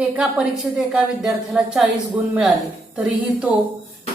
एका परीक्षेत एका विद्यार्थ्याला चाळीस गुण मिळाले तरीही तो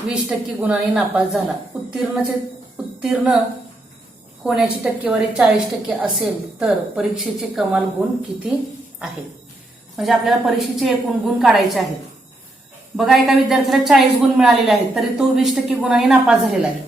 वीस टक्के गुणांनी नापास झाला. उत्तीर्णचे उत्तीर्ण होण्याची टक्केवारी चाळीस टक्के असेल तर परीक्षेचे कमाल गुण किती आहेत? म्हणजे आपल्याला परीक्षेचे एकूण गुण काढायचे आहेत. बघा एका विद्यार्थ्याला चाळीस गुण मिळालेले आहेत तरी तो वीस टक्के गुणांनी नापास झालेला आहे.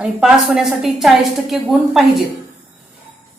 आणि पास होण्यासाठी चाळीस टक्के गुण पाहिजेत.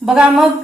बघा मग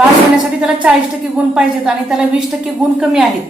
पास होण्यासाठी त्याला चाळीस टक्के गुण पाहिजेत आणि त्याला वीस टक्के गुण कमी आहेत.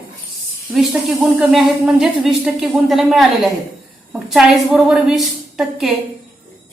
वीस टक्के गुण कमी आहेत म्हणजेच वीस टक्के गुण त्याला मिळालेले आहेत. मग चाळीस बरोबर वीस टक्के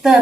तर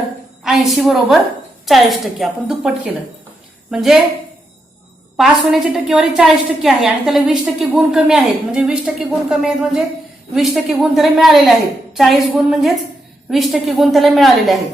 ऐंशी बरोबर चाळीस टक्के. आपण दुप्पट केलं. म्हणजे पास होण्याची टक्केवारी चाळीस टक्के आहे आणि त्याला वीस टक्के गुण कमी आहेत. म्हणजे वीस टक्के गुण कमी आहेत म्हणजे वीस टक्के गुण त्याला मिळालेले आहेत. चाळीस गुण म्हणजेच वीस टक्के गुण त्याला मिळालेले आहेत.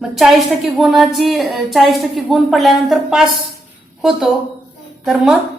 मग चाळीस टक्के गुणाची चाळीस टक्के गुण पडल्यानंतर पास होतो. तर मग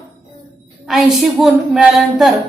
ऐंशी गुण मिळाल्यानंतर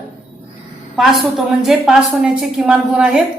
पास होतो. म्हणजे पास होण्याचे किमान गुण आहेत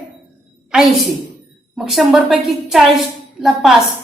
ऐंशी. मग शंभर पैकी चाळीसला पास.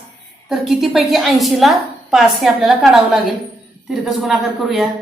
तर किती पैकी ऐंशीला पास हे आपल्याला काढावं लागेल? तिरकस गुणाकार करूया.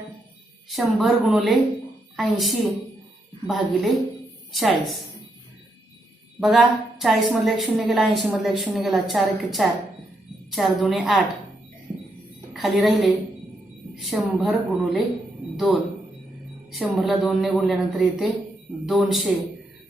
शंभर गुणुले ऐंशी भागिले चाळीस. बघा चाळीस मधला एक शून्य गेला ऐंशी मधला एक शून्य गेला चार एक चार. चार दोन्ही आठ. खाली राहिले. शंभर गुणुले दोन. शंभरला दोनने गुणल्यानंतर येते दोनशे.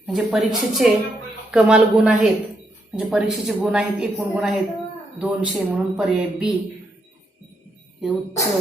म्हणजे परीक्षेचे कमाल गुण आहेत. म्हणजे परीक्षेचे गुण आहेत एकूण गुण आहेत दोनशे म्हणून पर्याय बी. हे उत्तर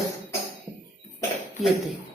येते.